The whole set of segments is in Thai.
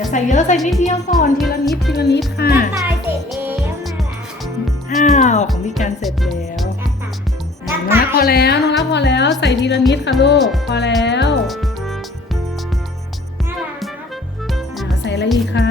อย่าใส่เยอะใส่นิดเดียวก่อนทีละนิดทีละนิดค่ะกระต่ายเสร็จแล้วมาละอ้าวของพี่การเสร็จแล้วกระต่ายอะน้องรักพอแล้วน้องรักพอแล้วใส่ทีละนิดค่ะลูกพอแล้วน่ารัก อ่าใส่อะไรอีกคะ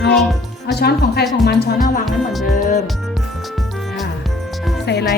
เอาเอาช้อนของใครของมันช้อนเอาวางไว้เหมือนเดิมอ่าใส่อะไร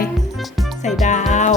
ใส่ดาว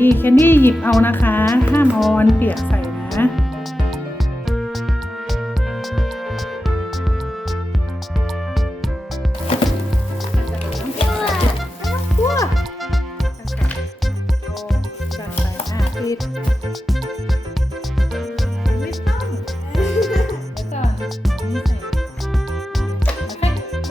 ดี้แคนดี้หยิบเอานะคะ ห้ามเอาอันเปียกใส่นะตัวว้าเอาใส่ใส่อะปิด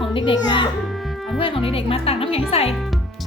ของเด็กๆมาเอาถ้วยของเด็กๆมาตักน้ำแข็งใส่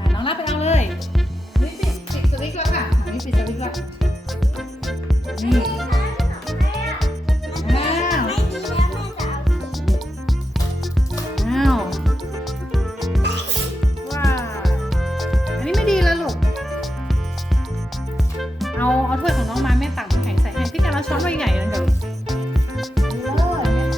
อ่าน้องรับไปเอาเลยนี่ปิดปิดสวิตช์แล้วค่ะนี่ปิดสวิตช์แล้วนี่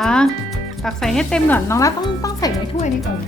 ตักใส่ให้เต็มก่อน น้องรักต้องต้องใส่ในถ้วยนี้ก่อน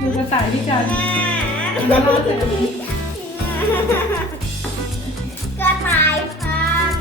ดูกระต่ายพี่กันแล้วเราใส่อันนี้กระต่ายพัง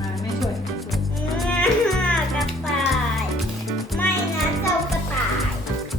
มาไม่ช่วยไม่ช่วยกระต่าย ไม่นะเจ้ากระต่าย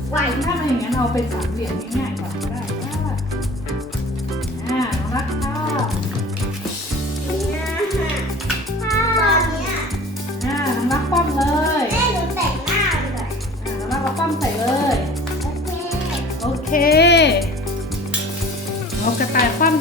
ไหวถ้ามาอย่างนั้นเอาเป็นสามเหลี่ยมง่ายๆก่อน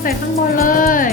ส่ข้างบนเลย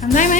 ทำได้ไหม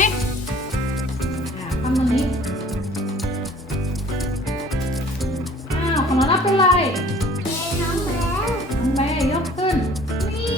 อ่าคว่ำตรงนี้อ้าวของเรารับเป็นไรน้องแล้วน้องแม่ยกขึ้นนี่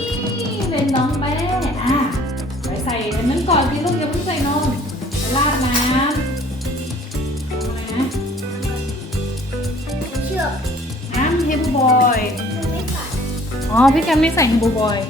เป็นน้องแม่อะไปใส่อันนั้นก่อนสิลูกอย่าเพิ่งใส่นมไปราดน้ำอะไรนะเชื่อน้ำเฮบูบอยหนูไม่ใส่อ๋อพี่กันไม่ใส่เฮบูบอย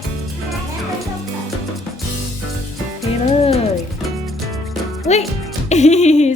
เทเลย อุ้ย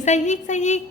ใส่อีก ใส่อีก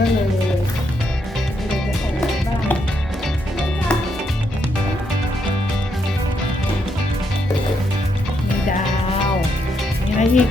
อะเลยเด็กๆจะใส่อะไรบ้างมีดาว มีอะไรอีก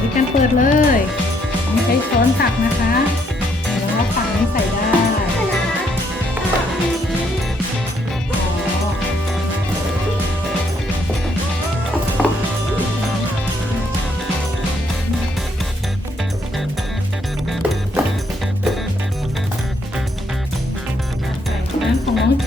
มีการเปิดเลยมีใช้ช้อนตักนะคะ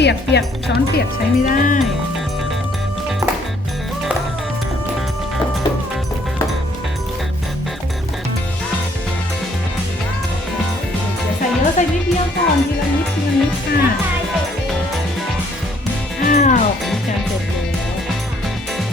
ปียกเปียกช้อนเปียกใช้ไม่ได้เดี๋ยวใส่เยอะใส่นิดเดียวก่อนทีละนิดทีละนิดค่ะอ้าวมีการเสร็จแล้ว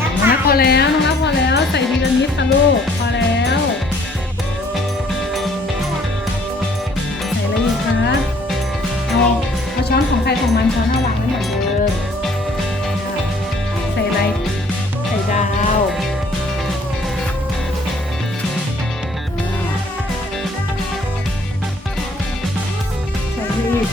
น้องรักพอแล้วน้องรักพอแล้ว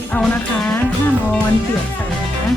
บเอานะคะห้ามเออนเปียกใส่นะ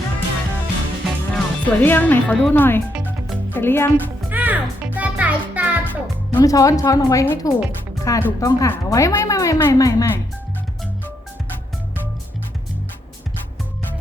อ้าวสวยหรือยังไหนขอดูหน่อยเสร็จหรือยังอ้าวกระต่ายตาตกน้องช้อนช้อนเอาไว้ให้ถูกค่ะถูกต้องค่ะเอาไว้ไม่ไม่ไม่ไม่ไม่ไม่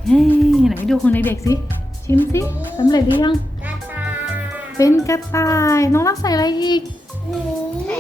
เฮ้ยไหนดูของเด็กๆสิชิมสิสำเร็จหรือยังกระต่ายเป็นกระต่ายน้องรักใส่อะไรอีกใส่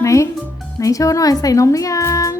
ไหนไหนโชว์หน่อยใส่นมหรือยัง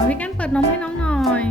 อาพี่กันเปิดนมให้น้องหน่อย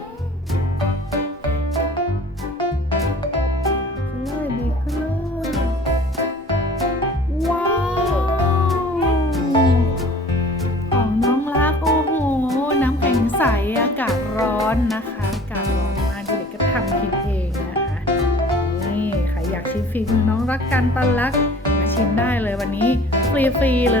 กกันปันรักมาชิมได้เลยวันนี้ฟรีๆเล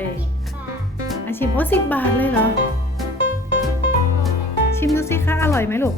ยอาชิมโอ้สิบบาทเลยเหรอ ชิมดูสิคะอร่อยไหมลูก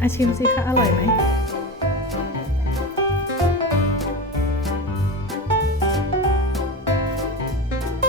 อาชิมสิคะอร่อยไหม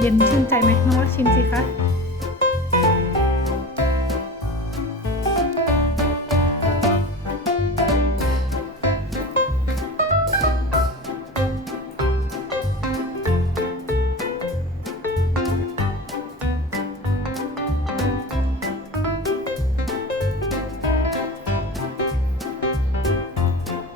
เย็นชื่นใจไหมน้องรักชิมสิคะ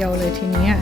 ดียวเลยทีเนี้ย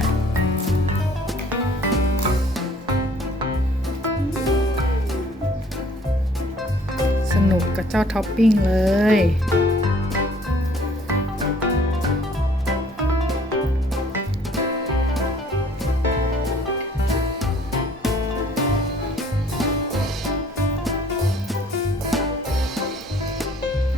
สนุกกับเจ้าท็อปปิ้งเลย